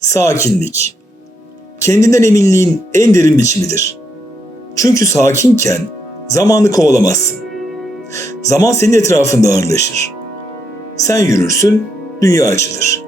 Sakinlik. Kendinden eminliğin en derin biçimidir. Çünkü sakinken zamanı kovalamazsın. Zaman senin etrafında ağırlaşır. Sen yürürsün, dünya açılır.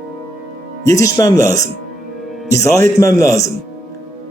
Yetişmem lazım. İzah etmem lazım.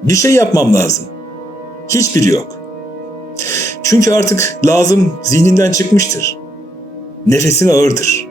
Bir şey yapmam lazım. Hiçbiri yok. Çünkü artık lazım zihninden çıkmıştır. Nefesin ağırdır.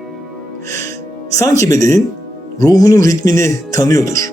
Sanki bedenin ruhunun ritmini tanıyordur.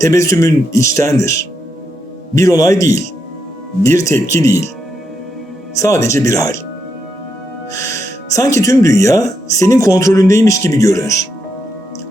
Tebessümün içtendir. Bir olay değil, bir tepki değil. Sadece bir hal. Sanki tüm dünya senin kontrolündeymiş gibi görünür.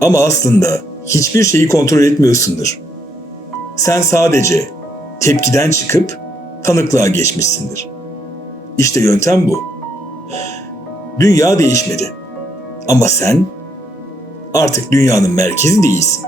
Ama aslında hiçbir şeyi kontrol etmiyorsundur. Sen sadece tepkiden çıkıp tanıklığa geçmişsindir. İşte yöntem bu. Dünya değişmedi. Ama sen artık dünyanın merkezi değilsin.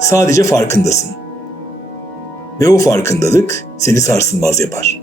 Sadece farkındasın. Ve o farkındalık seni sarsılmaz yapar.